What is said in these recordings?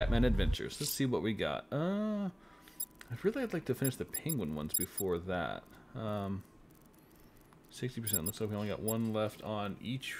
Batman Adventures. Let's see what we got. Uh, I really would like to finish the Penguin ones before that. Um, 60%. Looks like we only got one left on each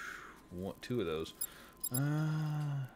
one, two of those. Uh,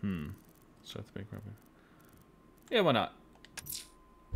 hmm. Start the robbery. Yeah, why not?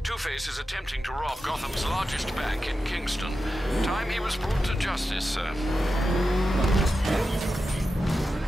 Two-Face is attempting to rob Gotham's largest bank in Kingston. Time he was brought to justice, sir.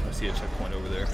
I see a checkpoint over there.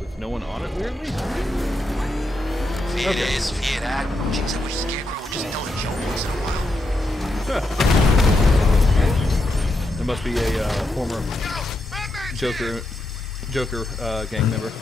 With no one on it, weirdly? Fear Okay. this, fear that. Jeez, I wish Scarecrow would just tell a joke once in a while. There must be a uh, former Joker Joker uh, gang member.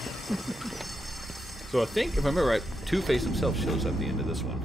So I think, if I remember right, Two-Face himself shows up at the end of this one.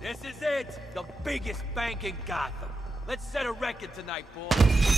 This is it! The biggest bank in Gotham. Let's set a record tonight, boys.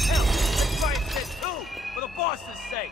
Hell, let's try and set two, for the boss's sake.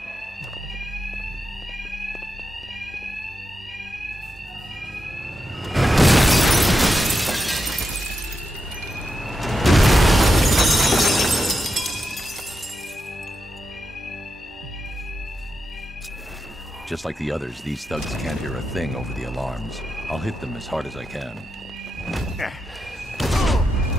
Just like the others, these thugs can't hear a thing over the alarms. I'll hit them as hard as I can.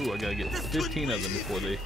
Ooh, I gotta get 15 of them before they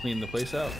clean the place out.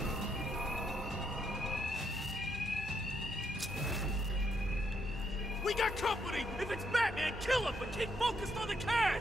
We got company! If it's Batman, kill him, but keep focused on the cash!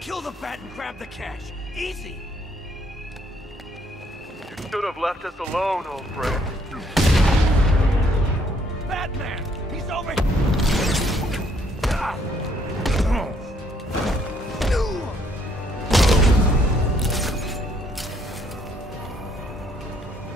Kill the bat and grab the cash. Easy! You should have left us alone, old friend. Batman! He's over!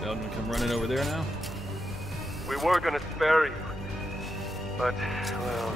They're come running over there now. We were gonna spare you. But, well...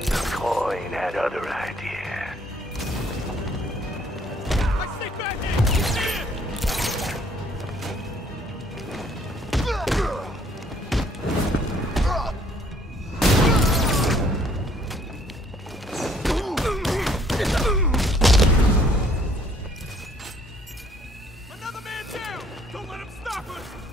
The coin had other ideas.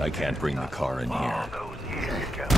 I can't bring the car in here.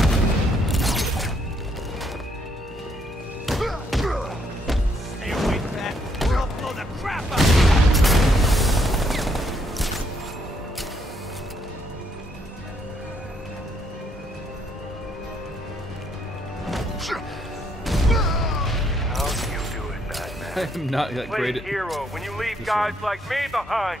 Batman? I am not that Play great at. hero when you leave guys one. like me behind.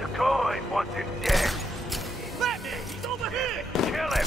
The coin wants him dead. Batman, he's over here! Kill him.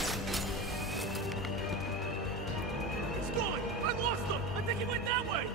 He's gone! I lost him! I think he went that way!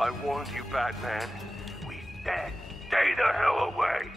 I warned you, Batman. We dead. Stay the hell away.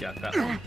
Got that one.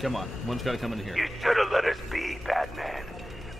Come on, one's gotta come in here. You should have let us be, Batman.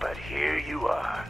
But here you are.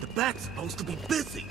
The bat's supposed to be busy!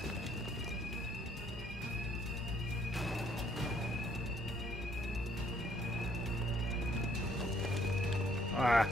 Ah.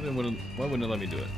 Why wouldn't, why wouldn't it let me do it?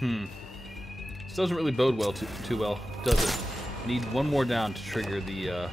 This doesn't really bode well too, too well, does it? Need one more down to trigger the uh,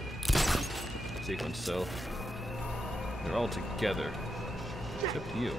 sequence, so they're all together. Except you.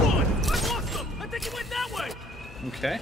Boy, I lost him! I think he went that way! Okay.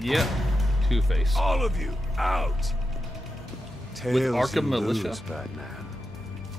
Yep. Two Face. All of you, out! With Arkham Militia? Batman.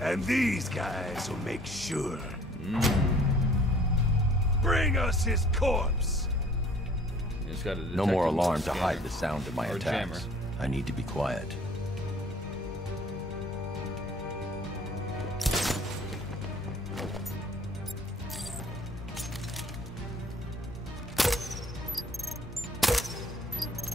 And these guys will make sure. Bring us his corpse! He's got No more alarm to hide the sound of my attacks. jammer. I need to be quiet.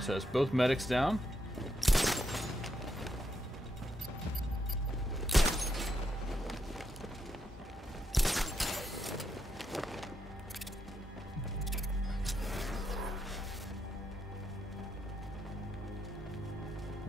So that's both medics down.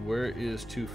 Where is Two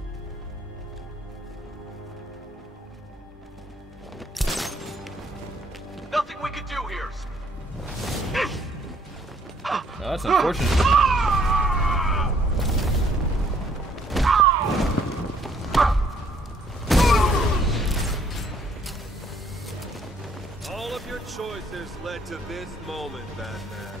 All of your choices led to this moment, Batman.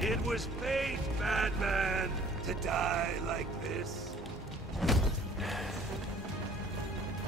It was fate, Batman, to die like this.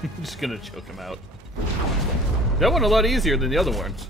I'm just gonna choke him out. That one a lot easier than the other ones.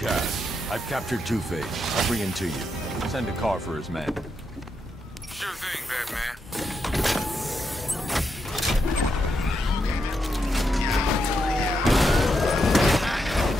Cash, I've captured Two-Face. I'll bring him to you. Send a car for his men. Sure thing, Batman.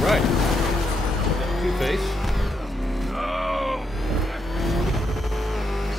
Right. Two Face.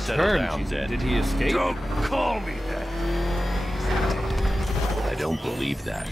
Settle Turn. down, Jesus. Did he escape? Don't call me that. I don't believe that.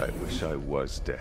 I wish I was dead.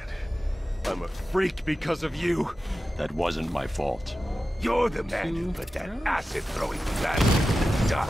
I'm a freak because of you. That wasn't my fault. You're the man who put that acid-throwing bastard in the dock.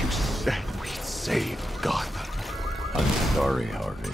You said we'd save Gotham. I'm sorry, Harvey.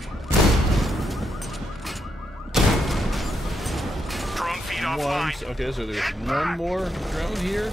Drone feed One. offline. Okay, so there's one more drone here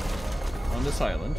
on this island.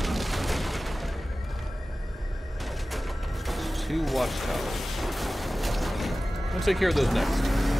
Two watchtowers. Let's take care of those next.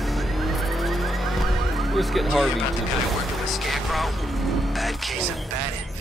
Let's get Harvey to Scarecrow? Bad case of bad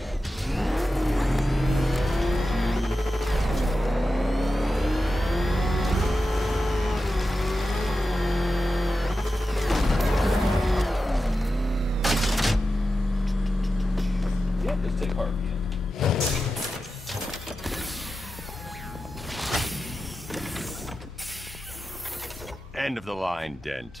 End of the line, Dent.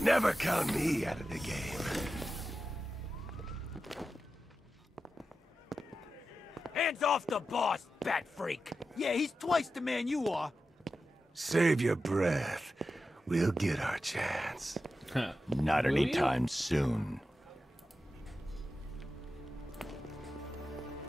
Never count me out of the game. Hands off the boss, bat freak! Yeah, he's twice the man you are. Save your breath. We'll get our chance. Not Will you? anytime soon.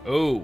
Oh.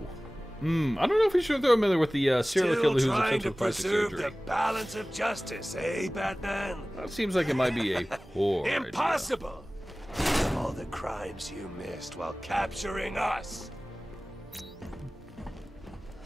Hmm. I don't know if we should throw him in there with the uh, serial Still killer who's trying obsessed to with plastic preserve surgery. the balance of justice, eh, Batman? That seems like it might be a poor idea. Impossible! All the crimes you missed while capturing us.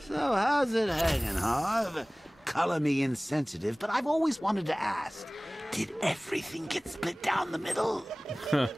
So how's it hanging, Harv? Color me insensitive, but I've always wanted to ask. Did everything get split down the middle?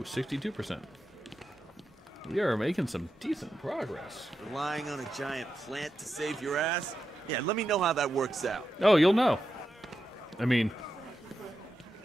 Ooh, 62%. We are making some decent progress. Relying on a giant plant to save your ass? Yeah, let me know how that works out. Oh, you'll know. I mean,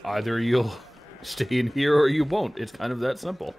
either you'll stay in here or you won't. It's kind of that simple.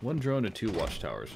One drone and two watchtowers.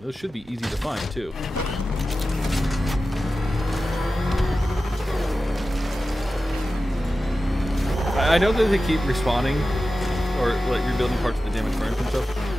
Those should be easy to find, too. I know that they keep respawning, or like rebuilding parts of the damaged furniture and stuff.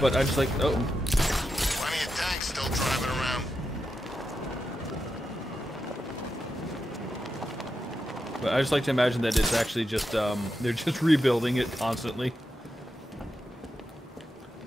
But I just like, oh, Plenty of tanks still driving around. but I just like to imagine that it's actually just, um, they're just rebuilding it constantly.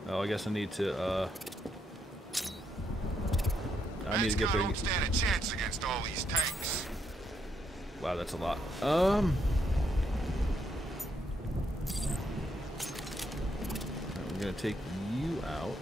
Oh, I guess I need to, uh, I need to get there. Wow, that's a lot. Um. I'm gonna take you out.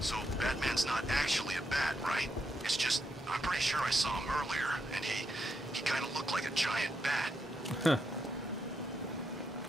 So Batman's not actually a bat, right? It's just I'm pretty sure I saw him earlier, and he he kind of looked like a giant bat.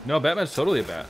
No, Batman's totally a bat.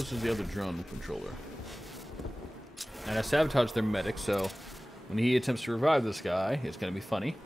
Which one of those is the other drone controller? And I sabotaged their medic, so when he attempts to revive this guy, it's gonna be funny.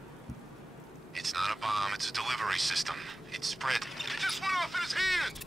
It's not a bomb, it's a delivery system. It's spread. It just went off in his hand!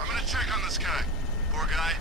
I'm gonna check on this guy. Poor guy.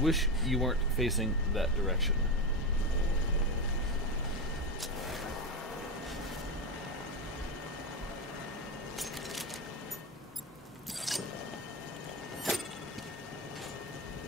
Wish you weren't facing that direction.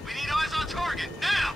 We need eyes on target, now!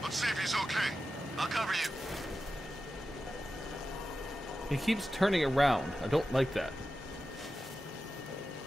Let's see if he's okay. I'll cover you. He keeps turning around. I don't like that.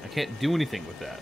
I can't do anything with that.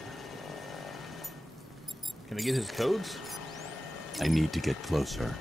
Can I get his codes? I need to get closer.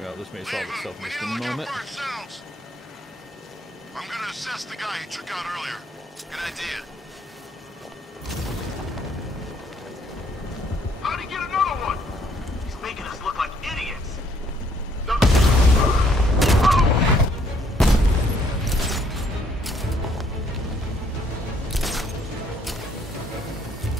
Well, this may Leave solve him. itself in just a to look out moment. I'm gonna assess the guy he took out earlier. Good idea.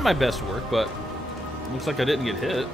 Not my best work, but looks like I didn't get hit.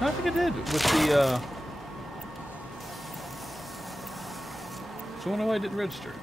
I think I did with the. Uh... So I wonder why I didn't register.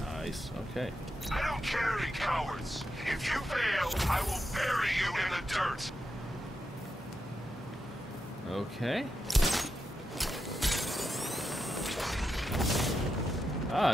Nice. Okay. I don't carry cowards. If you fail, I will bury you in the dirt. Okay.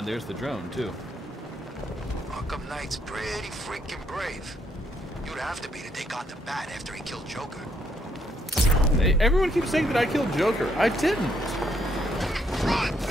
Ah, there's the drone too. Arkham Knight's pretty freaking brave. You'd have to be to take on the bat after he killed Joker. Hey, everyone keeps saying that I killed Joker. I didn't. Run!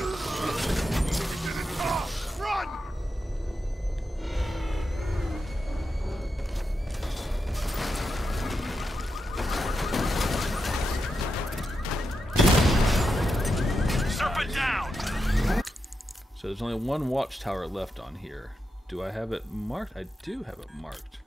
Only one watchtower left on here. Do I have it marked? I do have it marked.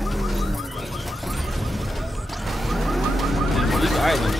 And Bleak Island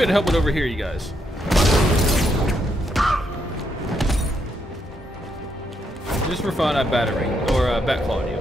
couldn't help but overhear you guys. Just for fun, I battering or uh, bat clawed you.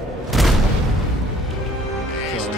So,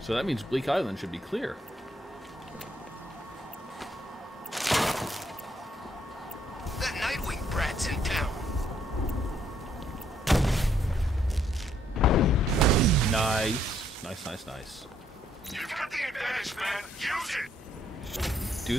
so that means Bleak Island should be clear.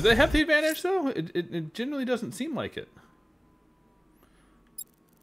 They have the advantage though? It, it, it generally doesn't seem like it.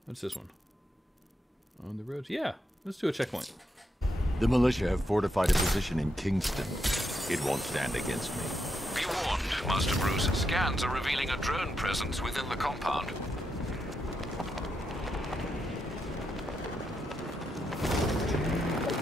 What's this one? On the roads? Yeah, let's do a checkpoint. The militia have fortified a position in Kingston. It won't stand against me. Be warned, Master Bruce. Scans are revealing a drone presence within the compound.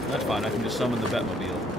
That's fine. I can just summon the Batmobile.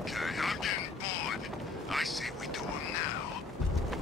Okay, I'm getting bored. I say we do them now.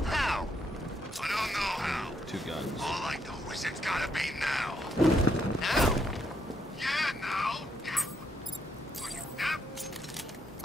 How? I don't know how. Two guns. All I know is it's gotta be now. Now? Yeah, now. Yep,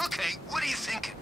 Okay, what are you thinking?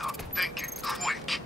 I'm thinking quick.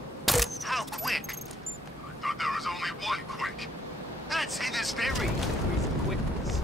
How quick? I thought there was only one quick. I'd say this very. Quickness.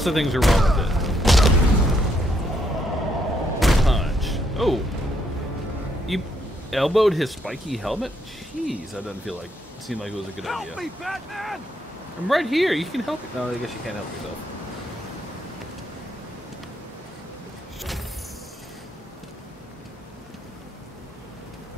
Lots of things are wrong with it. Punch. Oh. You elbowed his spiky helmet? Jeez, that doesn't feel like seemed like it was a good Help idea. me, Batman! I'm right here. You can help. Me. No, I guess you can't help yourself.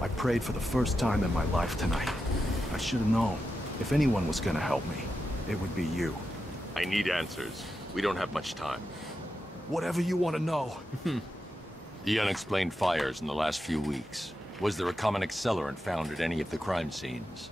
I prayed for the first time in my life tonight. I should have known. If anyone was gonna help me, it would be you. I need answers. We don't have much time. Whatever you want to know. The unexplained fires in the last few weeks. Was there a common accelerant found at any of the crime scenes?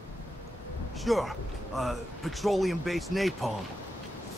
Sure. Uh, petroleum-based napalm.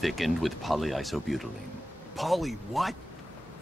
Thickened with polyisobutylene. Polly what?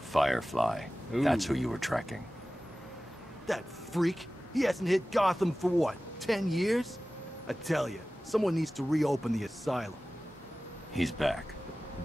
Firefly. That's who you were tracking. That freak. He hasn't hit Gotham for what, ten years? I tell you, someone needs to reopen the asylum. He's back.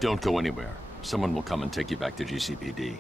Don't go anywhere. Someone will come and take you back to GCPD.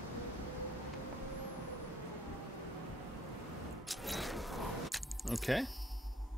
Okay.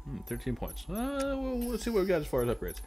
Hmm, 13 points. Uh, well, let's see what we got as far as upgrades.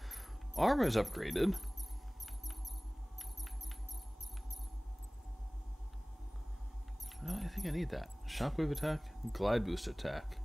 Armor is upgraded. Uh, I think I need that. Shockwave attack, glide boost attack.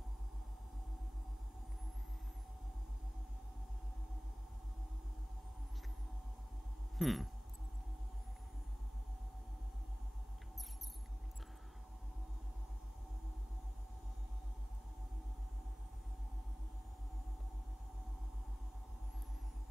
Hmm.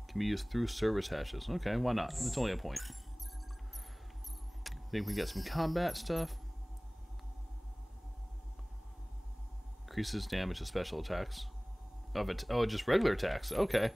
Can be used through service hashes. Okay, why not? It's only a point. I think we get some combat stuff. Increases damage to special attacks. Of it. Oh, just regular attacks. Okay.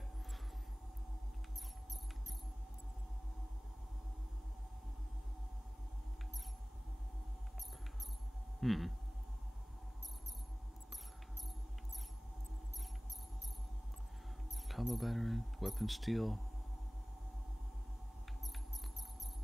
Weapon steel.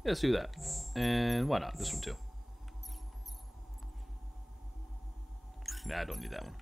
Yeah, let's do that. And why not? This one too. Nah, I don't need that one.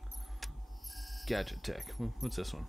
Gadget tech. What's this one?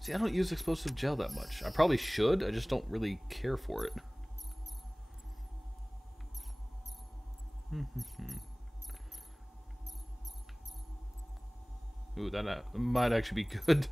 See, I don't use explosive gel that much. I probably should. I just don't really care for it. Hmm, hmm, hmm. Ooh, that uh, might actually be good.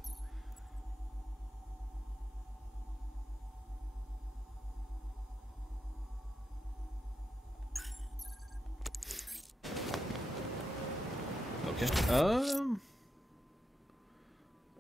Okay. Um.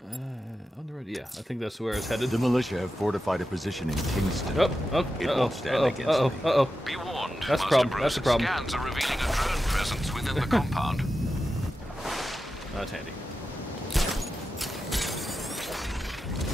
Uh, on the road. Yeah, I think that's where it's headed. The militia have fortified a position in Kingston. Oh, oh, it uh-oh, won't stand uh-oh, against uh-oh, me. uh-oh. Be warned. That's a Master problem. Bruce, That's a problem. Scans are revealing a drone presence within the compound. That's handy.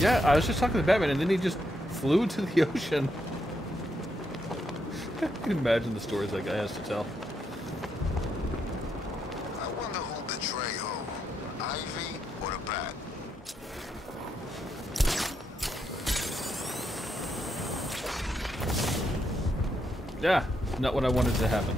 Yeah, I was just talking to Batman, and then he just flew to the ocean. I can imagine the stories that guy has to tell. I wonder who'll betray who, Ivy or the Bat? Yeah, not what I wanted to happen.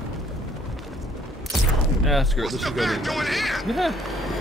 Yeah, screw it. This is good. doing here? Yeah.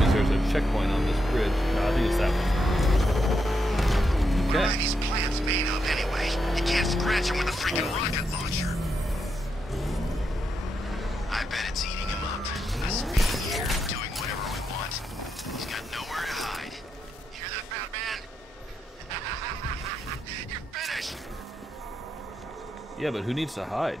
Who needs to hide?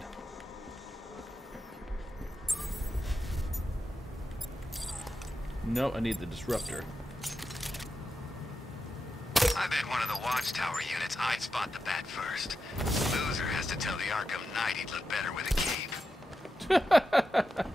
No, I need the disruptor. I bet one of the watchtower units I'd spot the bat first. Loser has to tell the Arkham Knight he'd look better with a cape.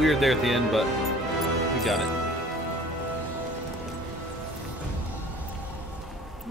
weird there at the end, but we got it.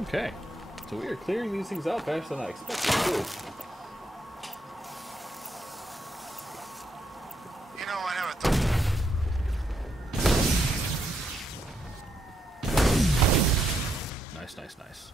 Okay. So we are clearing these things out faster than I expected, too. You know, I never thought. Nice, nice, nice.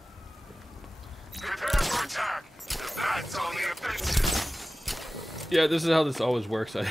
Prepare for attack. The bat's on the offensive. Yeah, this is how this always works. I,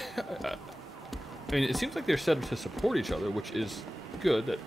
I mean, it seems like they're set up to support each other, which is good. That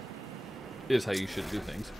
is how you should do things.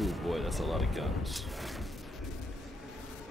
Ooh, boy, that's a lot of guns.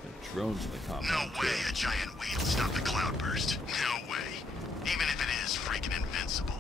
And drones in the No compound. way a giant weed will stop the cloudburst. No way. Even if it is freaking invincible.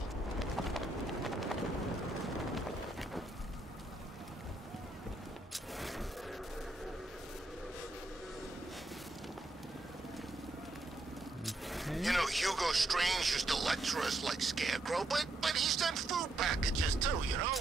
You know, Hugo Strange used to lecture us like Scarecrow, but but he sent food packages too, you know?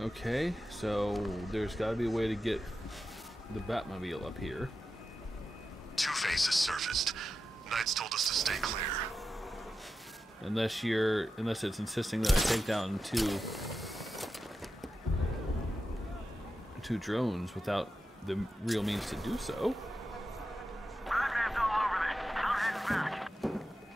Okay, so there's got to be a way to get the Batmobile up here. Two-Face has surfaced. Knights told us to stay clear. Unless you're, unless it's insisting that I take down two, two drones without the real means to do so.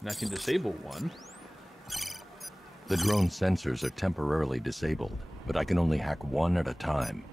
And I can disable one. The drone sensors are temporarily disabled, but I can only hack one at a time.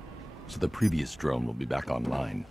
So the previous drone will be back online.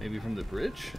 Maybe from the bridge?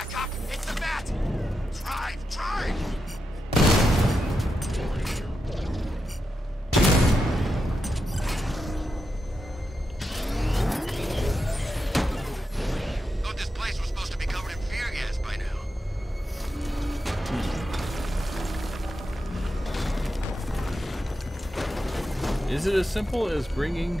Is it as simple as bringing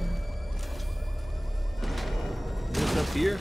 this up here?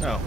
No.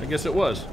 I guess it was.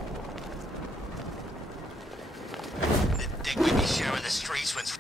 Didn't think we'd be sharing the streets with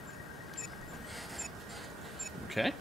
Okay.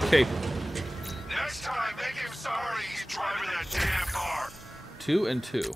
Batman, your cape. Next time, make him sorry he's driving that damn car. Two and two.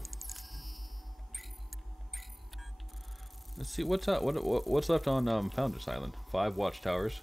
Let's see what's up. What, what what's left on um, Founders Island? Five watchtowers.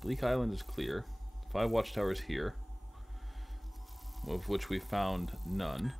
Bleak Island is clear. Five watchtowers here, of which we found none.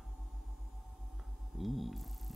Ooh,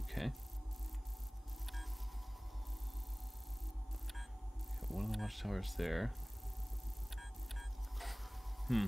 okay. Got one of the watchtowers there. Hmm.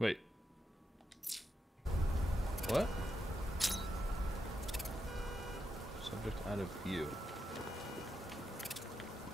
Wait. What? Subject out of view.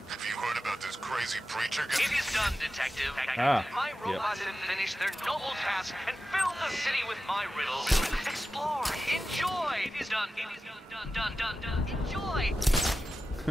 Have you heard about this crazy preacher guy? It is done, Detective. Ah, my yep. robots have finished their noble task and filled the city with my riddles. Explore, enjoy. It is done. It is done, done, done, done, done. Enjoy.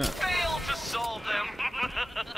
Fail to solve them.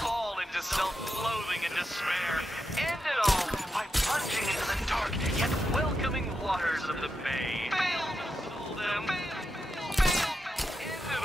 Fall into self-loathing and despair. End it all by plunging into the dark yet welcoming waters of the bay. Fail to solve them. Fail, fail, end it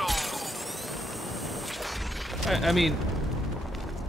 all. I, I mean,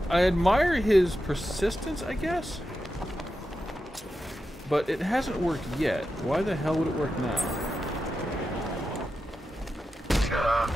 I admire his persistence, I guess. But it hasn't worked yet. Why the hell would it work now? Uh,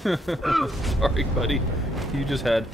Sorry, buddy. You just had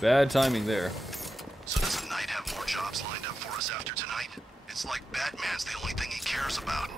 bad timing there. So does the Knight have more jobs lined up for us after tonight? It's like Batman's the only thing he cares about.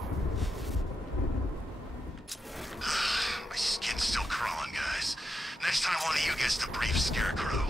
My skin's still crawling, guys. Next time one of you gets to brief Scarecrow.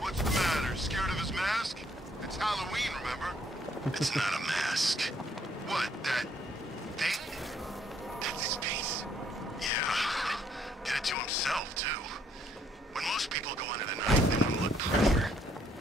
What's the matter? Scared of his mask? It's Halloween, remember? it's not a mask. What, that thing? That's his piece. Yeah. Did it to himself, too. When most people go into the night, they want to look prettier.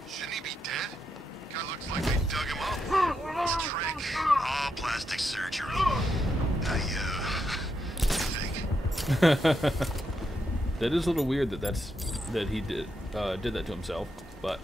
Shouldn't he be dead? Guy looks like they dug him up. It's a trick. All plastic surgery. I, uh, think. that is a little weird that that's that he did uh, did that to himself, but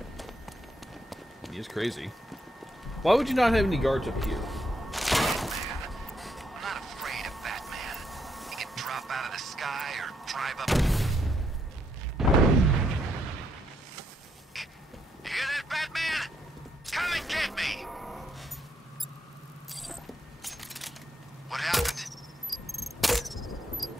he is crazy. Why would you not have any guards up here?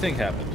Think happened?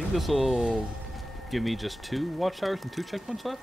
Think this will give me just two watchtowers and two checkpoints left.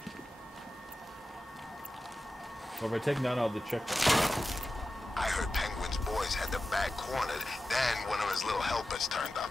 Or if I take down all the checkpoints. I heard Penguin's boys had the back cornered, then one of his little helpers turned up.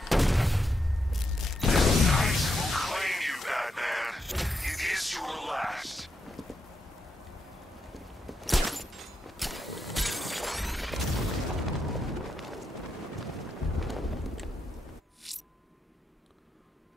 This night will claim you, Batman. It is your last.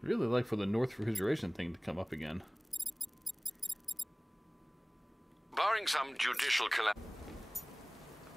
Really like for the North refrigeration thing to come up again. Barring some judicial collapse.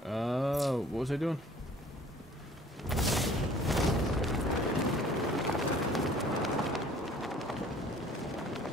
Uh, what was I doing?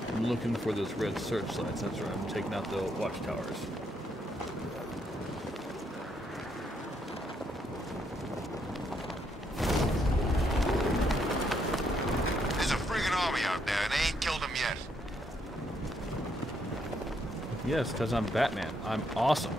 I'm looking for those red searchlights. That's right. I'm taking out the watchtowers. There's a friggin' army out there, and they ain't killed him yet. Yes, because I'm Batman. I'm awesome.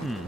Hmm.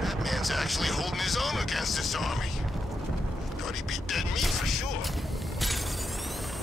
Batman's actually holding his own against this army. Thought he'd be dead meat for sure.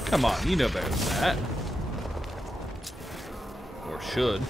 Come on, you know better than that. Or should.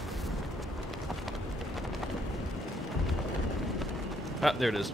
Ah, there it is.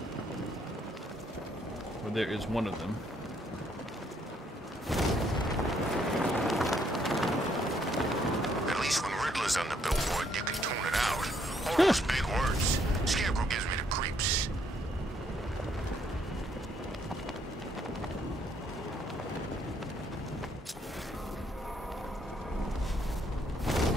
There is one of them. At least when Riddler's on the billboard, you can tune it out. All those big words. Scarecrow gives me the creeps.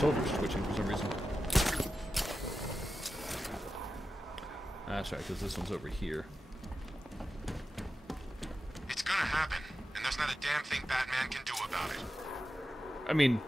Shoulder switching for some reason. That's right, because this one's over here. It's gonna happen, and there's not a damn thing Batman can do about it. I mean,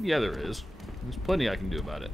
yeah, there is. There's plenty I can do about it.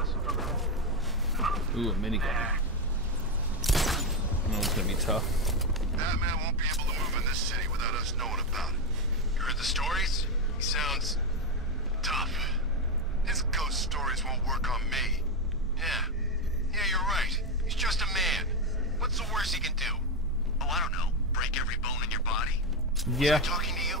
Yeah. talking to you?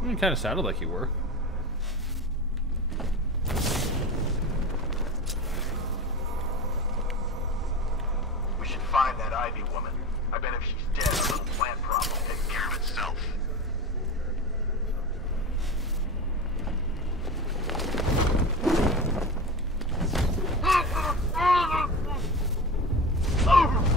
I mean, kind of sounded like you were.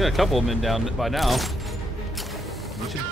got a couple of men down by now. Should...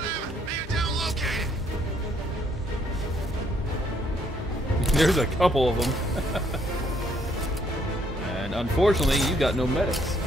There's a couple of them. and unfortunately, you got no medics.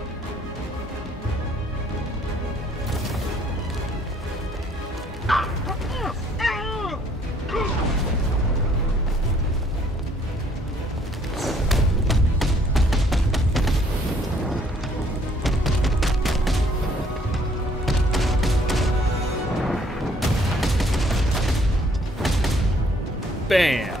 Bam!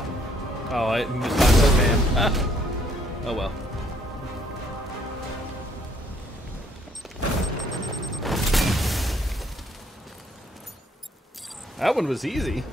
Oh, I missed just talking bam. Oh well. That one was easy.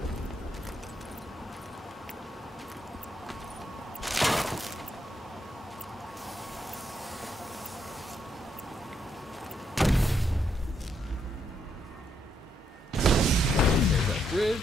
There's that bridge.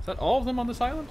Is that all of them on this island?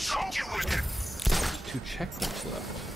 Two checkpoints left.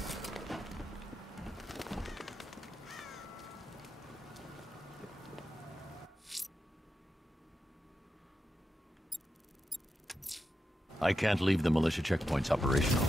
I can't leave the militia checkpoints operational.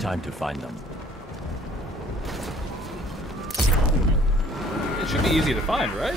Time to find them. It should be easy to find, right?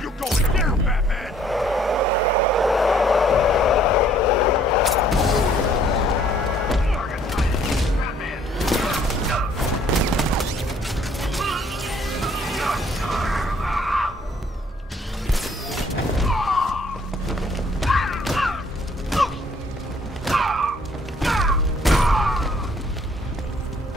You going there, Batman?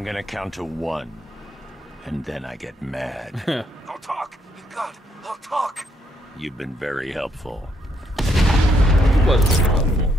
I'm gonna count to one, and then I get mad. I'll talk. God, I'll talk. You've been very helpful. It was helpful.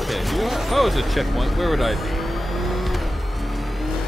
Okay, if, if I was a checkpoint, where would I be?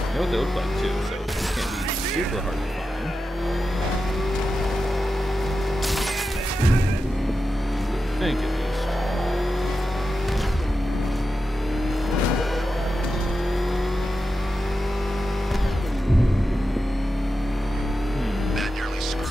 I know what they look like too, so it can't be super hard to find. Thank you.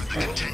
the container.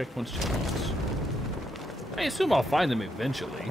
Checkpoints, checkpoints. I assume I'll find them eventually.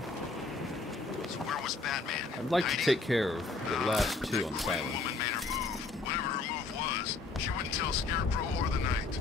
So where was Batman? I'd like to take care of the last two on island. Woman made her move. Whatever her move was. She wouldn't tell Scarecrow or the Knight.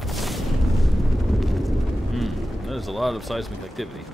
Hmm, there's a lot of seismic activity.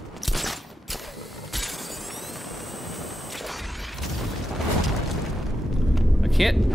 I can't...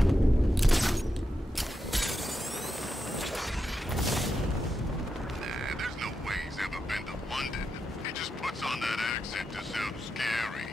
Nah, there's no way he's ever been to London. He just puts on that accent to sound scary.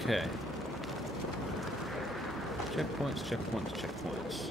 Okay. Checkpoints, checkpoints, checkpoints.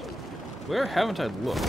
Where haven't I looked?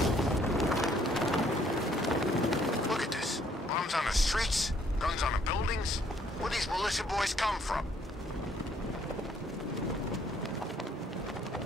Look at this. Bombs on the streets, guns on the buildings. Where these militia boys come from?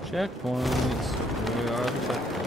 Checkpoints. Where are the checkpoints?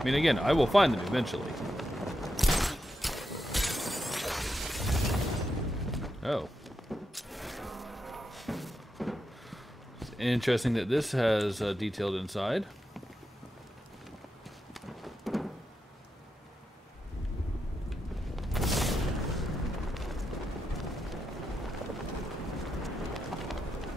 I mean, again, I will find them eventually. Oh. It's interesting that this has uh, detailed inside.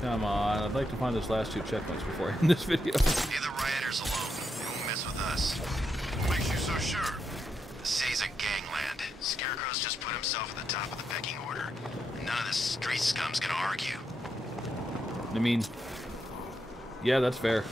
Come on, I'd like to find those last two checkpoints before I end this video. Leave the rioters alone. They won't mess with us. What makes you so sure? The city's a gangland. Scarecrow's just put himself at the top of the pecking order. And none of this street scum's gonna argue. I mean, yeah, that's fair.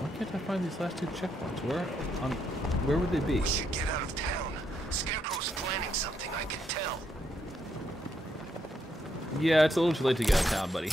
Why can't I find these last two checkpoints? Where on where would they be? We should get out of town. Scarecrow's planning something, I can tell. Yeah, it's a little too late to get out of town, buddy.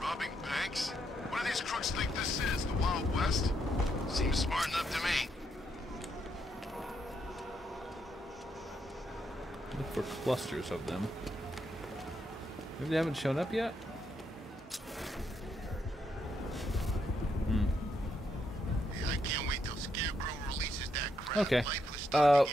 Robbing banks? What do these crooks think this is? The Wild West? Seems smart enough to me. Look for clusters of them. Maybe they haven't shown up yet? Hmm. I can't wait till Scarecrow releases that crap. Okay. Uh,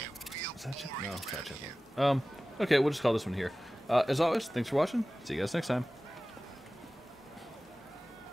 is that check- no, it's not check- Um, okay, we'll just call this one here. Uh, as always, thanks for watching. See you guys next time.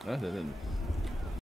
Uh, that didn't